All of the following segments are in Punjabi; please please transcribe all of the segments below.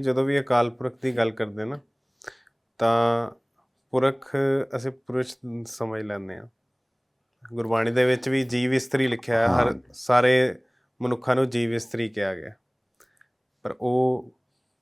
ਜਦੋਂ ਵੀ ਅਕਾਲ ਪੁਰਖ ਦੀ ਗੱਲ ਕਰਦੇ ਨਾ ਤਾਂ ਪੁਰਖ ਅਸੀਂ ਪੁਰਸ਼ ਸਮਝ ਲੈਂਦੇ ਆ ਗੁਰਬਾਣੀ ਦੇ ਵਿੱਚ ਵੀ ਜੀਵ ਇਸਤਰੀ ਲਿਖਿਆ ਹੈ ਹਰ। ਸਾਰੇ ਮਨੁੱਖਾਂ ਨੂੰ ਜੀਵ ਇਸਤਰੀ ਕਿਹਾ ਗਿਆ। ਪਰ ਉਹ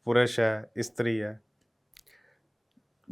ਪੁਰਸ਼ ਹੈ ਇਸਤਰੀ ਹੈ।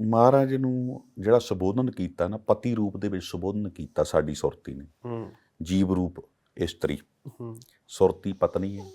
ਮਹਾਰਾਜ ਨੂੰ ਜਿਹੜਾ ਸੰਬੋਧਨ ਕੀਤਾ ਨਾ ਪਤੀ ਰੂਪ ਦੇ ਵਿੱਚ ਸੰਬੋਧਨ ਕੀਤਾ ਸਾਡੀ ਸੁਰਤੀ ਨੇ। ਹੂੰ। ਜੀਵ ਰੂਪ ਇਸਤਰੀ। ਹੂੰ। ਸੁਰਤੀ ਪਤਨੀ ਹੈ।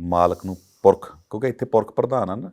ਮਾਲਕ ਨੂੰ ਪੁਰਖ, ਕਿਉਂਕਿ ਇੱਥੇ ਪੁਰਖ ਪ੍ਰਧਾਨ ਆ ਨਾ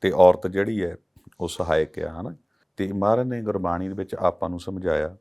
ਤੇ ਔਰਤ ਜਿਹੜੀ ਹੈ ਉਹ ਸਹਾਇਕ ਆ ਹਨਾ? ਤੇ ਮਹਾਰਾਜ ਨੇ ਗੁਰਬਾਣੀ ਦੇ ਵਿੱਚ ਆਪਾਂ ਨੂੰ ਸਮਝਾਇਆ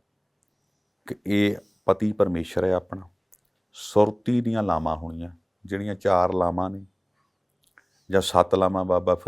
ਕਿ ਇਹ ਪਤੀ ਪਰਮੇਸ਼ਰ ਹੈ ਆਪਣਾ। ਸੁਰਤੀ ਦੀਆਂ ਲਾਵਾਂ ਹੋਣੀਆਂ, ਜਿਹੜੀਆਂ ਚਾਰ ਲਾਵਾਂ ਨੇ ਜਾਂ ਸੱਤ ਲਾਵਾਂ ਬਾਬਾ ਫ-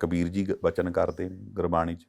ਕਬੀਰ ਜੀ ਗ- ਬਚਨ ਕਰਦੇ ਨੇ ਗੁਰਬਾਣੀ 'ਚ।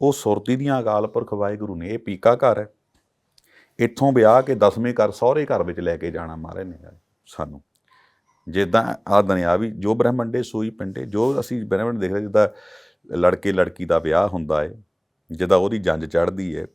ਉਹ ਸੁਰਤੀ ਦੀਆਂ ਅਕਾਲ ਪੁਰਖ ਵਾਹਿਗੁਰੂ ਨੇ, ਇਹ ਪੀਕਾ ਘਰ ਹੈ। ਇੱਥੋਂ ਵਿਆਹ ਕੇ ਦਸਵੇਂ ਘਰ, ਸਹੁਰੇ ਘਰ ਵਿੱਚ ਲੈ ਕੇ ਜਾਣਾ ਮਹਾਰਾਜ ਨੇ ਸਾਨੂੰ। ਜਿੱਦਾਂ ਆ ਦੁਨਿਆਵੀ ਜੋ ਬ੍ਰਹਮੰਡੇ ਸੋਈ ਪਿੰਡੇ ਜੋ ਅਸੀਂ ਬ੍ਰਹਮੰਡ ਦੇਖ ਰਹੇ ਜਿੱਦਾਂ ਲੜਕੇ ਲੜਕੀ ਦਾ ਵਿਆਹ ਹੁੰਦਾ ਹੈ ਜਿੱਦਾਂ ਉਹਦੀ ਜੰਜ ਚੜ੍ਹਦੀ ਹੈ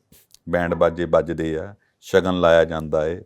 ਬੈਂਡ ਬਾਜੇ ਵੱਜਦੇ ਆ ਸ਼ਗਨ ਲਾਇਆ ਜਾਂਦਾ ਹੈ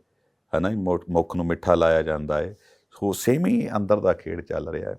ਹਨਾ ਜੀ, ਮੁੱਖ ਨੂੰ ਮਿੱਠਾ ਲਾਇਆ ਜਾਂਦਾ ਏ। ਸੋ ਸੇਮ ਹੀ ਅੰਦਰ ਦਾ ਖੇਡ ਚੱਲ ਰਿਹਾ ਹੈ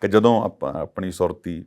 ਕਿ ਜਦੋਂ ਆਪਾਂ ਆਪਣੀ ਸੁਰਤੀ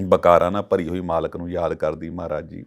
ਬਕਾਰਾਂ ਨਾਲ ਭਰੀ ਹੋਈ ਮਾਲਕ ਨੂੰ ਯਾਦ ਕਰਦੀ ਮਹਾਰਾਜ ਜੀ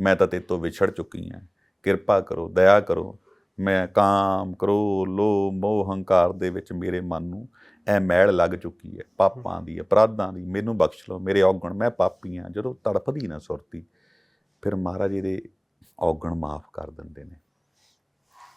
ਮੈਂ ਤਾਂ ਤੇਤੋਂ ਵਿਛੜ ਚੁੱਕੀ ਹਾਂ ਕਿਰਪਾ ਕਰੋ ਦਇਆ ਕਰੋ। ਮੈਂ ਕਾਮ ਕਰੋ ਲੋ ਮੋਹ ਹੰਕਾਰ ਦੇ ਵਿੱਚ ਮੇਰੇ ਮਨ ਨੂੰ ਇਹ ਮੈਲ ਲੱਗ ਚੁੱਕੀ ਹੈ। ਪਾਪਾਂ ਦੀ ਅਪਰਾਧਾਂ ਦੀ ਮੈਨੂੰ ਬਖਸ਼ ਲਓ ਮੇਰੇ ਔਗਣ ਮੈਂ ਪਾਪੀ ਹਾਂ। ਜਦੋਂ ਤੜਫਦੀ ਨਾ ਸੁਰਤੀ ਫਿਰ ਮਹਾਰਾਜ ਇਹਦੇ ਔਗਣ ਮਾਫ ਕਰ ਦਿੰਦੇ ਨੇ।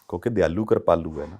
ਕਿਉਂਕਿ ਦਿਆਲੂ ਕਿਰਪਾਲੂ ਹੈ ਨਾ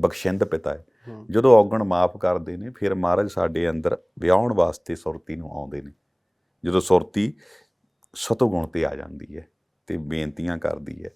ਬਖਸ਼ਿੰਦ ਪਿਤਾ ਹੈ। ਜਦੋਂ ਔਗਣ ਮਾਫ ਕਰਦੇ ਨੇ ਫਿਰ ਮਹਾਰਾਜ ਸਾਡੇ ਅੰਦਰ ਵਿਆਹਣ ਵਾਸਤੇ ਸੁਰਤੀ ਨੂੰ ਆਉਂਦੇ ਨੇ। ਜਦੋਂ ਸੁਰਤੀ ਸਤੋਗੁਣ ਤੇ ਆ ਜਾਂਦੀ ਹੈ ਤੇ ਬੇਨਤੀਆਂ ਕਰਦੀ ਹੈ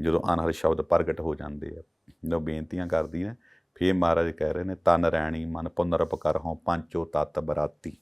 ਜਦੋਂ ਅਨਹਦ ਸ਼ਬਦ ਪ੍ਰਗਟ ਹੋ ਜਾਂਦੇ ਆ, ਜਦੋਂ ਬੇਨਤੀਆਂ ਕਰਦੀ ਨੇ ਫਿਰ ਮਹਾਰਾਜ ਕਹਿ ਰਹੇ ਨੇ, ਤਨ ਰੈਣੀ ਮਨ ਪੁਨਰਪ ਕਰ ਹੋਂ ਪੰਚੋ ਤਤ ਬਰਾਤੀ।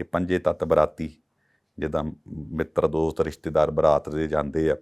ਇਹ ਪੰਜੇ ਤਤ ਬਰਾਤੀ, ਜਿੱਦਾਂ ਮਿੱਤਰ, ਦੋਸਤ, ਰਿਸ਼ਤੇਦਾਰ ਬਰਾਤ ਦੇ ਜਾਂਦੇ ਆ,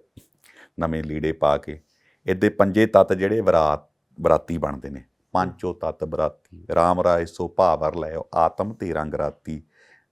ਨਵੇਂ ਲੀੜੇ ਪਾ ਕੇ, ਇਹਦੇ ਪੰਜੇ ਤਤ ਜਿਹੜੇ ਬਰਾਤ, ਬਰਾਤੀ ਬਣਦੇ ਨੇ। ਪੰਚੋ ਤਤ ਬਰਾਤੀ RAM ਰਾਏ ਸੋ ਭਾਵਰ ਲਿਓ ਆਤਮ ਤੇ ਰੰਗ ਰਾਤੀ।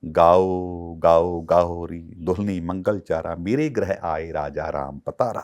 ਗਾਓ ਗਾਓ ਗਾਹੋਰੀ ਦੁਲਨੀ ਮੰਗਲ ਚਾਰਾ, ਮੇਰੇ ਗ੍ਰਹਿ ਆਏ ਰਾਜਾ RAM ਪਤਾਰਾ।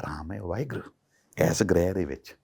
RAM ਹੈ ਵਾਹਿਗੁਰੂ। ਇਸ ਗ੍ਰਹਿ ਦੇ ਵਿੱਚ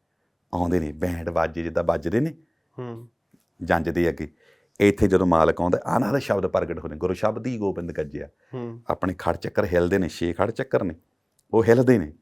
ਆਉਂਦੇ ਨੇ ਬੈਂਡ ਬਾਜੇ ਜਿੱਦਾਂ ਵੱਜਦੇ ਨੇ। ਹੂੰ। ਜੰਜ ਦੇ ਅੱਗੇ। ਇੱਥੇ ਜਦੋਂ ਮਾਲਕ ਆਉਂਦਾ ਆਨੰਦ ਸ਼ਬਦ ਪ੍ਰਗਟ ਹੁੰਦੇ ਗੁਰੂ ਸ਼ਬਦ ਹੀ ਗੋਬਿੰਦ ਗੱਜਿਆ। ਹੂੰ। ਆਪਣੇ ਖੜ ਚੱਕਰ ਹਿਲਦੇ ਨੇ ਛੇ ਖੜ ਚੱਕਰ ਨੇ। ਉਹ ਹਿਲਦੇ ਨੇ।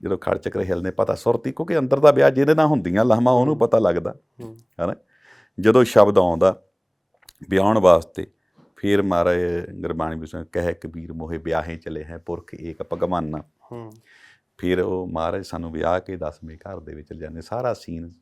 ਜਦੋਂ ਖੜ ਚੱਕਰ ਹਿਲਦੇ ਪਤਾ ਸੁਰਤੀ ਕਿਉਂਕਿ ਅੰਦਰ ਦਾ ਵਿਆਹ ਜਿਹਦੇ ਨਾਲ ਹੁੰਦੀਆਂ ਲਾਵਾਂ ਉਹਨੂੰ ਪਤਾ ਲੱਗਦਾ। ਹੂੰ। ਹਨਾ? ਜਦੋਂ ਸ਼ਬਦ ਆਉਂਦਾ ਵਿਆਹਣ ਵਾਸਤੇ ਫਿਰ ਮਹਾਰਾਜ ਗੁਰਬਾਣੀ ਵਿੱਚ ਕਹਿ ਕਬੀਰ ਮੋਹਿ ਵਿਆਹੇ ਚਲੇ ਹੈ ਪੁਰਖ ਏਕ ਭਗਵਾਨਾ। ਹੂੰ। ਫਿਰ ਉਹ ਮਹਾਰਾਜ ਸਾਨੂੰ ਵਿਆਹ ਕੇ ਦਸਵੇਂ ਘਰ ਦੇ ਵਿੱਚ ਲਿਜਾਂਦੇ। ਸਾਰਾ ਸੀਨ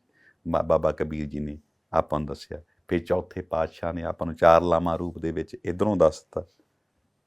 ਬਾਬਾ ਕਬੀਰ ਜੀ ਨੇ ਆਪਾਂ ਨੂੰ ਦੱਸਿਆ। ਫਿਰ ਚੌਥੇ ਪਾਤਸ਼ਾਹ ਨੇ ਆਪਾਂ ਨੂੰ ਚਾਰ ਲਾਮਾ ਰੂਪ ਦੇ ਵਿੱਚ ਇਧਰੋਂ ਦੱਸਤਾ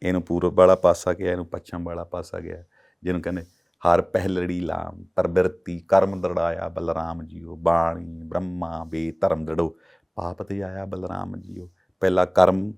ਇਹਨੂੰ ਪੂਰਬ ਵਾਲਾ ਪਾਸਾ ਗਿਆ ਇਹਨੂੰ ਪੱਛਮ ਵਾਲਾ ਪਾਸਾ ਗਿਆ ਜਿਹਨੂੰ ਕਹਿੰਦੇ ਹਰ ਪਹਿਲੜੀ ਲਾਮ ਪਰਬਿਰਤੀ ਕਰਮ ਦੜਾਇਆ ਬਲਰਾਮ ਜੀਓ, ਬਾਣੀ, ਬ੍ਰਹਮਾ ਬੇ ਧਰਮ ਦੜੋ, ਪਾਪ ਤੇ ਆਇਆ ਬਲਰਾਮ ਜੀਓ। ਪਹਿਲਾ ਕਰਮ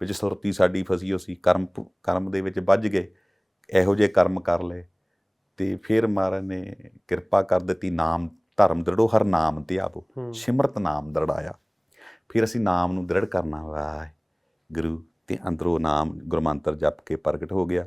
ਵਿੱਚ ਸੁਰਤੀ ਸਾਡੀ ਫਸੀ ਹੋ ਕਰਮ ਪ- ਕਰਮ ਦੇ ਵਿੱਚ ਵੱਜ ਗਏ। ਇਹੋ ਜਿਹੇ ਕਰਮ ਕਰ ਲਏ। ਤੇ ਫਿਰ ਮਹਾਰਾਜ ਨੇ ਕਿਰਪਾ ਕਰ ਦਿੱਤੀ ਨਾਮ ਧਰਮ ਦ੍ਰਿੜੋ ਹਰ ਨਾਮ ਤੇ ਆਵੋ ਸਿਮਰਤ ਨਾਮ ਦ੍ਰਿੜਾਇਆ। ਫਿਰ ਅਸੀਂ ਨਾਮ ਨੂੰ ਦ੍ਰਿੜ ਕਰਨਾ ਵਾਹਿ ਗੁਰੂ ਤੇ ਅੰਦਰੋਂ ਨਾਮ ਗੁਰਮੰਤਰ ਜਪ ਕੇ ਪ੍ਰਗਟ ਹੋ ਗਿਆ।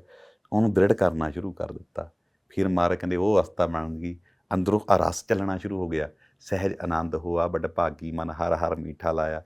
ਉਹਨੂੰ ਦ੍ਰਿੜ ਕਰਨਾ ਸ਼ੁਰੂ ਕਰ ਦਿੱਤਾ। ਫਿਰ ਮਹਾਰਾਜ ਕਹਿੰਦੇ ਉਹ ਅਵਸਥਾ ਬਣ ਗਈ। ਅੰਦਰੋਂ ਰਸ ਚੱਲਣਾ ਸ਼ੁਰੂ ਹੋ ਗਿਆ। ਸਹਿਜ ਆਨੰਦ ਹੋਆ ਬੜ ਭਾਗੀ ਮਨ ਹਰ ਹਰ ਮੀਠਾ ਲਾਇਆ।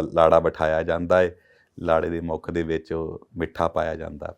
ਅ, ਲਾੜਾ ਬਿਠਾਇਆ ਜਾਂਦਾ ਹੈ ਲਾੜੇ ਦੇ ਮੁਖ ਦੇ ਵਿੱਚ ਮਿੱਠਾ ਪਾਇਆ ਜਾਂਦਾ।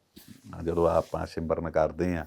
ਜਦੋਂ ਆਪਾਂ ਸਿਮਰਨ ਕਰਦੇ ਆ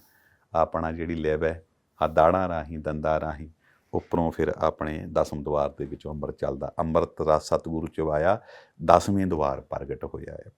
ਆਪਣਾ ਜਿਹੜੀ ਲਿਵ ਹੈ ਆ ਦਾੜਾਂ ਰਾਹੀਂ ਦੰਦਾਂ ਰਾਹੀਂ ਉੱਪਰੋਂ ਫਿਰ ਆਪਣੇ ਦਸਮ ਦਵਾਰ ਦੇ ਵਿੱਚੋਂ ਅੰਮ੍ਰਿਤ ਚੱਲਦਾ। ਅੰਮ੍ਰਿਤ ਰਸ ਸਤਿਗੁਰੂ ਚ ਆਇਆ ਦਸਵੇਂ ਦਵਾਰ ਪ੍ਰਗਟ ਹੋਇਆ ਹੈ।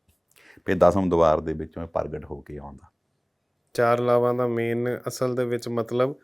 ਫਿਰ ਦਸਮ ਦਵਾਰ ਦੇ ਵਿੱਚੋਂ ਪ੍ਰਗਟ ਹੋ ਕੇ ਆਉਂਦਾ। ਚਾਰ ਲਾਵਾਂ ਦਾ ਮੇਨ ਅਸਲ ਦੇ ਵਿੱਚ ਮਤਲਬ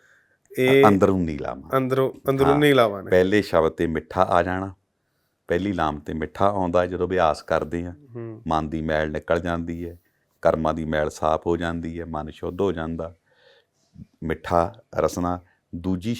ਇਹ ਅੰਦਰੂਨੀ ਲਾਮਾ ਅੰਦਰੋਂ ਅੰਦਰੂਨੀ ਲਾਵਾਂ ਨੇ। ਪਹਿਲੇ ਸ਼ਬਦ ਤੇ ਮਿੱਠਾ ਆ ਜਾਣਾ ਪਹਿਲੀ ਲਾਮ ਤੇ ਮਿੱਠਾ ਆਉਂਦਾ ਜਦੋਂ ਅਭਿਆਸ ਕਰਦੇ ਆ ਹੂੰ। ਮਨ ਦੀ ਮੈਲ ਨਿਕਲ ਜਾਂਦੀ ਹੈ ਕਰਮਾਂ ਦੀ ਮੈਲ ਸਾਫ਼ ਹੋ ਜਾਂਦੀ ਹੈ ਮਨ ਸ਼ੁੱਧ ਹੋ ਜਾਂਦਾ। ਮਿੱਠਾ ਰਸਨਾ ਦੂਜੀ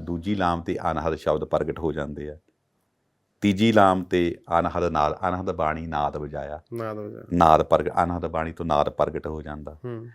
ਦੂਜੀ ਲਾਮ ਤੇ ਅਨਹਦ ਸ਼ਬਦ ਪ੍ਰਗਟ ਹੋ ਜਾਂਦੇ ਆ। ਤੀਜੀ ਲਾਮ ਤੇ ਅਨਹਦ ਨਾਦ ਅਨਹਦ ਬਾਣੀ ਨਾਦ ਵਜਾਇਆ। ਨਾ ਦੋ ਜਾ ਨਾਦ ਪ੍ਰਗਟ ਅਨਹਦ ਬਾਣੀ ਤੋਂ ਨਾਦ ਪ੍ਰਗਟ ਹੋ ਜਾਂਦਾ। ਹੂੰ।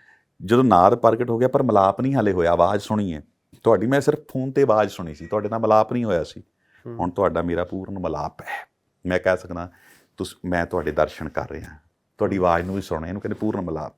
ਜਦੋਂ ਨਾਦ ਪ੍ਰਗਟ ਹੋ ਗਿਆ ਪਰ ਮਲਾਪ ਨਹੀਂ ਹਾਲੇ ਹੋਇਆ ਆਵਾਜ਼ ਸੁਣੀ ਹੈ। ਤੁਹਾਡੀ ਮੈਂ ਸਿਰਫ ਫੋਨ ਤੇ ਆਵਾਜ਼ ਸੁਣੀ ਸੀ ਤੁਹਾਡੇ ਨਾਲ ਮਲਾਪ ਨਹੀਂ ਹੋਇਆ ਸੀ। ਹੁਣ ਤੁਹਾਡਾ ਮੇਰਾ ਪੂਰਨ ਮਲਾਪ ਹੈ। ਮੈਂ ਕਹਿ ਸਕਦਾ ਤੁਸੀਂ ਮੈਂ ਤੁਹਾਡੇ ਦਰਸ਼ਨ ਕਰ ਰਿਹਾ। ਤੁਹਾਡੀ ਆਵਾਜ਼ ਨੂੰ ਵੀ ਸੁਣਿਆ ਇਹਨੂੰ ਕਹਿੰਦੇ ਪੂਰਨ ਮਲਾਪ।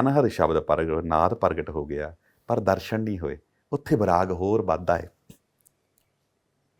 ਅਨਹਦ ਸ਼ਬਦ ਪ੍ਰਗਟ ਨਾਦ ਪ੍ਰਗਟ ਹੋ ਗਿਆ ਪਰ ਦਰਸ਼ਨ ਨਹੀਂ ਹੋਏ। ਉੱਥੇ ਬਰਾਗ ਹੋਰ ਵੱਧਦਾ ਹੈ।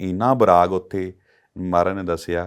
ਇੰਨਾ ਬਰਾਗ ਉੱਥੇ ਮਹਾਰਾਜ ਨੇ ਦੱਸਿਆ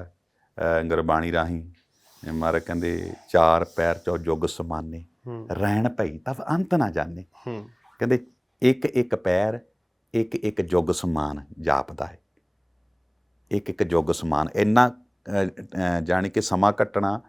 ਗੁਰਬਾਣੀ ਰਾਹੀਂ। ਮਹਾਰਾਜ ਕਹਿੰਦੇ ਚਾਰ ਪੈਰ ਚੋ ਜੁਗ ਸਮਾਨੇ ਰਹਿਣ ਭਈ ਤਬ ਅੰਤ ਨਾ ਜਾਣੇ। ਕਹਿੰਦੇ ਇੱਕ ਇੱਕ ਪੈਰ ਇੱਕ ਇੱਕ ਜੁਗ ਸਮਾਨ ਜਾਪਦਾ ਹੈ। ਇੱਕ ਇੱਕ ਜੁਗ ਸਮਾਨ। ਇੰਨਾ ਜਾਣੀ ਕਿ ਸਮਾਂ ਕੱਟਣਾ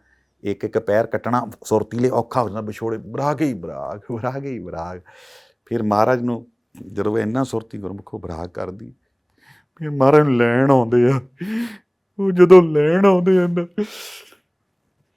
ਇੱਕ ਇੱਕ ਪੈਰ ਕੱਟਣਾ ਸੁਰਤੀਲੇ ਔਖਾ ਹੋ ਜਾਂਦਾ, ਵਿਛੋੜੇ, ਬਰਾਗ ਹੀ ਬਰਾਗ ਬਰਾਗ ਹੀ ਬਰਾਗ। ਫਿਰ ਮਹਾਰਾਜ ਨੂੰ ਜਦੋਂ ਇੰਨਾ ਸੁਰਤੀ ਗੁਰਮੁਖੋ ਬਰਾਗ ਕਰਦੀ, ਫਿਰ ਮਹਾਰਾਜ ਨੂੰ ਲੈਣ ਆਉਂਦੇ ਆ। ਉਹ ਜਦੋਂ ਲੈਣ ਆਉਂਦੇ ਆ ਨਾ,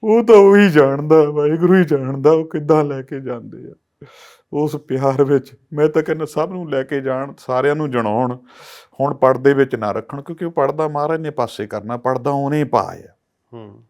ਉਹ ਤਾਂ ਉਹੀ ਜਾਣਦਾ, ਵਾਹਿਗੁਰੂ ਹੀ ਜਾਣਦਾ ਉਹ ਕਿੱਦਾਂ ਲੈ ਕੇ ਜਾਂਦੇ ਆ। ਉਸ ਪਿਆਰ ਵਿੱਚ ਮੈਂ ਤਾਂ ਕਹਿੰਦਾ ਸਭ ਨੂੰ ਲੈ ਕੇ ਜਾਣ, ਸਾਰਿਆਂ ਨੂੰ ਜਣਾਉਣ, ਹੁਣ ਪਰਦੇ ਵਿੱਚ ਨਾ ਰੱਖਣ, ਕਿਉਂਕਿ ਉਹ ਪਰਦਾ ਮਹਾਰਾਜ ਨੇ ਪਾਸੇ ਕਰਨਾ, ਪਰਦਾ ਉਹਨੇ ਪਾਇਆ। ਹੂੰ।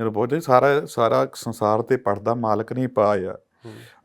ਜਦੋਂ ਬੋਲਦੇ ਸਾਰਾ ਸਾਰਾ ਸੰਸਾਰ ਤੇ ਪਰਦਾ ਮਾਲਕ ਨੇ ਪਾਇਆ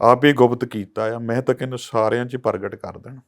ਆਪ ਹੀ ਗੁਪਤ ਕੀਤਾ ਆ ਮੈਂ ਤਾਂ ਕਹਿੰਦਾ ਸਾਰਿਆਂ 'ਚ ਪ੍ਰਗਟ ਕਰ ਦੇਣ।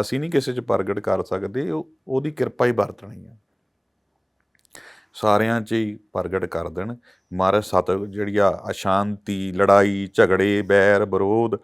ਅਸੀਂ ਨਹੀਂ ਕਿਸੇ 'ਚ ਪ੍ਰਗਟ ਕਰ ਸਕਦੇ ਉਹ ਉਹਦੀ ਕਿਰਪਾ ਹੀ ਵਰਤਣੀ ਆ। ਸਾਰਿਆਂ 'ਚ ਹੀ ਪ੍ਰਗਟ ਕਰ ਦੇਣ। ਮਹਾਰਾਜ ਸਤ ਜਿਹੜੀ ਆ ਅਸ਼ਾਂਤੀ ਲੜਾਈ ਝਗੜੇ ਬੈਰ ਵਿਰੋਧ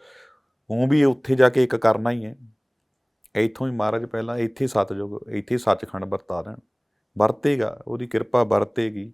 ਉਹ ਵੀ ਉੱਥੇ ਜਾ ਕੇ ਇੱਕ ਕਰਨਾ ਹੀ ਹੈ ਇੱਥੋਂ ਹੀ ਮਹਾਰਾਜ ਪਹਿਲਾਂ ਇੱਥੇ ਸਤਜੁਗ ਇੱਥੇ ਸੱਚਖੰਡ ਵਰਤਾ ਦੇਣ। ਵਰਤੇਗਾ ਉਹਦੀ ਕਿਰਪਾ ਵਰਤੇਗੀ।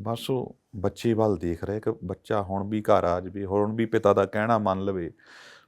ਬਸ ਉਹ ਬੱਚੇ ਵੱਲ ਦੇਖ ਰਿਹਾ ਕਿ ਬੱਚਾ ਹੁਣ ਵੀ ਘਰ ਆ ਜਾਵੇ ਹੁਣ ਵੀ ਪਿਤਾ ਦਾ ਕਹਿਣਾ ਮੰਨ ਲਵੇ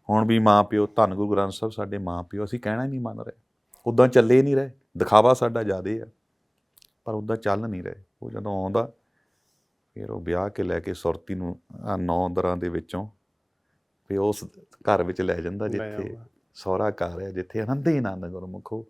ਹੁਣ ਵੀ ਮਾਂ ਪਿਓ ਧੰਨ ਗੁਰੂ ਗ੍ਰੰਥ ਸਾਹਿਬ ਸਾਡੇ ਮਾਂ ਪਿਓ ਅਸੀਂ ਕਹਿਣਾ ਹੀ ਨਹੀਂ ਮੰਨ ਰਹੇ। ਉਦਾਂ ਚੱਲੇ ਨਹੀਂ ਰਹੇ ਦਿਖਾਵਾ ਸਾਡਾ ਜ਼ਿਆਦੇ ਆ ਪਰ ਉਦਾਂ ਚੱਲ ਨਹੀਂ ਰਹੇ। ਉਹ ਜਦੋਂ ਆਉਂਦਾ ਫਿਰ ਉਹ ਵਿਆਹ ਕੇ ਲੈ ਕੇ ਸੁਰਤੀ ਨੂੰ ਨੌ ਦਰਾਂ ਦੇ ਵਿੱਚੋਂ ਵੀ ਉਸ ਘਰ ਵਿੱਚ ਲੈ ਜਾਂਦਾ ਜਿੱਥੇ। ਸਹੁਰਾ ਘਰ ਹੈ ਜਿੱਥੇ ਆਨੰਦ ਹੀ ਆਨੰਦ ਗੁਰਮੁਖੋ।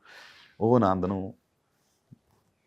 ਉਹ ਆਨੰਦ ਨੂੰ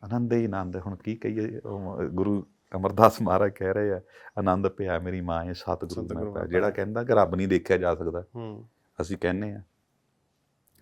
ਆਨੰਦ ਹੀ ਆਨੰਦ ਹੁਣ ਕੀ ਕਹੀਏ ਉਹ ਗੁਰੂ ਅਮਰਦਾਸ ਮਹਾਰਾਜ ਕਹਿ ਰਹੇ ਆ ਆਨੰਦ ਪਿਆ ਮੇਰੀ ਮਾਂ ਹੈ ਸਤਿਗੁਰੂ ਮੈਂ ਪਿਆ। ਜਿਹੜਾ। ਕਹਿੰਦਾ ਕਿ ਰੱਬ ਨਹੀਂ ਦੇਖਿਆ ਜਾ ਸਕਦਾ ਹੂੰ। ਅਸੀਂ ਕਹਿੰਨੇ ਆ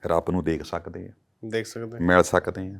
ਰੱਬ ਨੂੰ ਦੇਖ ਸਕਦੇ ਆ। ਦੇਖ ਸਕਦੇ ਮਿਲ ਸਕਦੇ ਆ।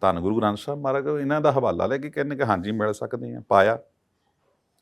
ਧੰਨ ਗੁਰੂ ਗ੍ਰੰਥ ਸਾਹਿਬ ਮਹਾਰਾਜ ਇਹਨਾਂ ਦਾ ਹਵਾਲਾ ਲੈ ਕੇ ਕਹਿੰਦੇ ਕਿ ਹਾਂਜੀ ਮਿਲ ਸਕਦੇ ਆ। ਪਾਇਆ।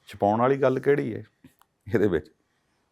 ਛਪਾਉਣ ਵਾਲੀ ਗੱਲ ਕਿਹੜੀ ਹੈ ਇਹਦੇ ਵਿੱਚ।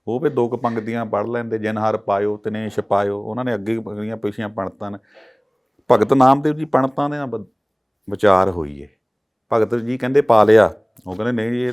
ਉਹ ਵੀ ਦੋ ਕੁ ਪੰਕਤੀਆਂ ਪੜ੍ਹ ਲੈਂਦੇ ਜਿਨ ਹਰ ਪਾਇਓ ਤਨੇ ਛਪਾਇਓ ਉਹਨਾਂ ਨੇ ਅੱਗੇ ਪਗੜੀਆਂ ਪਿਛੀਆਂ ਪਣਤਾਂ ਨੇ। ਭਗਤ ਨਾਮਦੇਵ ਜੀ ਪਣਤਾਂ ਦੇ ਨਾਲ ਬ- ਵਿਚਾਰ ਹੋਈ ਏ। ਭਗਤ ਜੀ ਕਹਿੰਦੇ ਪਾ ਲਿਆ। ਉਹ ਕਹਿੰਦੇ ਨਹੀਂ ਇਹ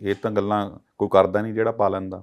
ਇਹ ਤਾਂ ਗੱਲਾਂ ਕੋਈ ਕਰਦਾ ਨਹੀਂ ਜਿਹੜਾ ਪਾ ਲੈਂਦਾ।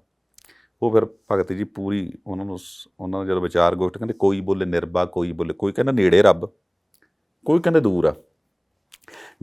ਉਹ ਫਿਰ ਭਗਤ ਜੀ ਪੂਰੀ ਉਹਨਾਂ ਨੂੰ ਉਹਨਾਂ ਦਾ ਜਦੋਂ ਵਿਚਾਰ ਗੋਸ਼ਟ ਕਹਿੰਦੇ ਕੋਈ ਬੋਲੇ ਨਿਰਭਾ ਕੋਈ ਬੋਲੇ ਕੋਈ ਕਹਿੰਦਾ ਨੇੜੇ ਰੱਬ ਕੋਈ ਕਹਿੰਦਾ ਦੂਰ ਆ।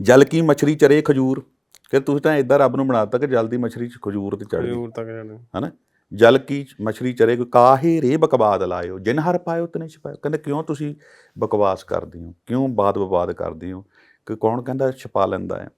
ਜਲ ਕੀ ਮਛਰੀ ਚਰੇ ਖਜੂਰ। ਕਿ ਤੁਸੀਂ ਤਾਂ ਇਦਾਂ ਰੱਬ ਨੂੰ ਬਣਾਤਾ ਕਿ ਜਲ ਦੀ ਮਛਰੀ ਚ ਖਜੂਰ ਤੇ ਚੜ ਗਈ। ਤੱਕ ਜਾਣੇ। ਹਨਾ? ਜਲ ਕੀ ਮਛਲੀ ਚਰੇ ਕੋ ਕਾਹੇ ਰੇ ਬਕਵਾਦ ਲਾਇਓ, ਜਿਨ ਹਰ ਪਾਇਓ ਤਨੇ ਛਪਾਇਓ। ਕਹਿੰਦੇ ਕਿਉਂ ਤੁਸੀਂ ਬਕਵਾਸ ਕਰਦੇ ਹੋ? ਕਿਉਂ ਬਾਦ ਵਿਵਾਦ ਕਰਦੇ ਹੋ? ਕਿ ਕੌਣ ਕਹਿੰਦਾ ਛਪਾ ਲੈਂਦਾ ਹੈ?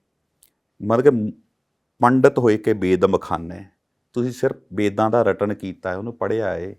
ਮਤਲਬ ਕਿ ਪੰਡਤ ਹੋਏ ਕੇ ਵੇਦ ਮਖਾਨੇ ਤੁਸੀਂ ਸਿਰਫ ਵੇਦਾਂ ਦਾ ਰਟਨ ਕੀਤਾ ਹੈ, ਉਹਨੂੰ ਪੜ੍ਹਿਆ ਹੈ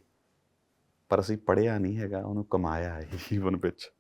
ਪਰ ਅਸੀਂ ਪੜ੍ਹਿਆ ਨਹੀਂ ਹੈਗਾ, ਉਹਨੂੰ ਕਮਾਇਆ ਹੈ ਜੀਵਨ ਵਿੱਚ।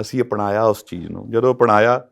ਅਸੀਂ ਅਪਣਾਇਆ ਉਸ ਚੀਜ਼ ਨੂੰ। ਜਦੋਂ ਅਪਣਾਇਆ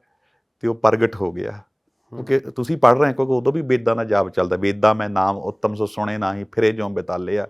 ਤੇ ਉਹ ਪ੍ਰਗਟ ਹੋ ਗਿਆ। ਕਿਉਂਕਿ ਤੁਸੀਂ ਪੜ੍ਹ ਰਹੇ ਹੋ ਕਿਉਂਕਿ ਉਦੋਂ ਵੀ ਵੇਦਾਂ ਦਾ ਜਾਪ ਚੱਲਦਾ। ਵੇਦਾਂ ਮੈਂ ਨਾਮ ਉੱਤਮ ਸੋ ਸੁਣੇ ਨਾਹੀ ਫਿਰੇ ਜਿਉ ਬੇਤਾਲਿਆ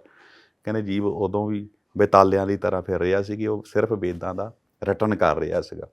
ਕਹਿੰਦੇ ਜੀਵ ਉਦੋਂ ਵੀ ਬੇਤਾਲਿਆਂ ਦੀ ਤਰ੍ਹਾਂ ਫਿਰ ਰਿਹਾ ਸੀ ਕਿ ਉਹ ਸਿਰਫ ਵੇਦਾਂ ਦਾ ਰਟਨ ਕਰ ਰਿਹਾ ਸੀਗਾ।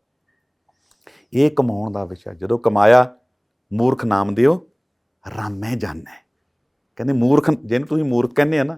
ਇਹ ਕਮਾਉਣ ਦਾ ਵਿਸ਼ਾ ਜਦੋਂ ਕਮਾਇਆ ਮੂਰਖ ਨਾਮ ਦਿਓ ਰਾਮੈ ਜਾਣੈ। ਕਹਿੰਦੇ ਮੂਰਖ ਜਿਹਨੂੰ ਤੁਸੀਂ ਮੂਰਖ ਕਹਿੰਦੇ ਆ ਨਾ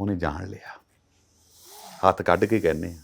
ਉਹਨੇ ਜਾਣ ਲਿਆ। ਹੱਥ ਕੱਢ ਕੇ ਕਹਿੰਦੇ ਆ।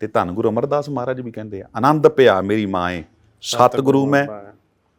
ਤੇ ਧੰਨ ਗੁਰੂ ਅਮਰਦਾਸ ਮਹਾਰਾਜ ਵੀ ਕਹਿੰਦੇ ਆ ਆਨੰਦ ਪਿਆ ਮੇਰੀ ਮਾਏ ਸਤਿਗੁਰੂ ਮੈਂ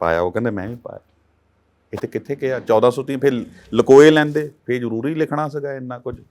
ਪਾਇਆ। ਉਹ ਕਹਿੰਦੇ ਮੈਂ ਵੀ ਪਾਇਆ। ਇਹ ਇੱਥੇ ਕਿੱਥੇ ਕਿਹਾ 1430 ਫਿਰ ਲਕੋਏ ਲੈਂਦੇ, ਫਿਰ ਜ਼ਰੂਰੀ ਲਿਖਣਾ ਸੀਗਾ ਇੰਨਾ ਕੁਝ।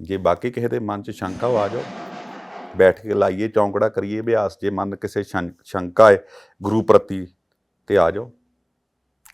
ਜੇ ਬਾਕੀ ਕਿਸੇ ਦੇ ਮਨ 'ਚ ਸ਼ੰਕਾ ਹੋ, ਆ ਜਾਓ। ਬੈਠ ਕੇ ਲਾਈਏ, ਚੌਂਕੜਾ ਕਰੀਏ ਅਭਿਆਸ, ਜੇ ਮਨ ਕਿਸੇ ਸ਼ੰ- ਸ਼ੰਕਾ ਹੈ ਗੁਰੂ ਪ੍ਰਤੀ, ਤੇ ਆ ਜਾਓ।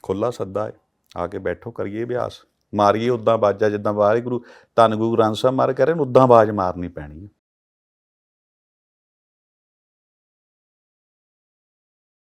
ਖੁੱਲਾ ਸੱਦਾ ਹੈ, ਆ ਕੇ ਬੈਠੋ, ਕਰੀਏ ਅਭਿਆਸ। ਮਾਰੀਏ ਉਦਾਂ ਬਾਜਾ, ਜਿੱਦਾਂ ਵਾਹਿਗੁਰੂ, ਧੰਨ ਗੁਰੂ ਗ੍ਰੰਥ ਸਾਹਿਬ ਮਾਰ ਕਹਿ ਰਹੇ ਨੇ, ਉਦਾਂ ਬਾਜ ਮਾਰਨੀ ਪੈਣੀ ਹੈ।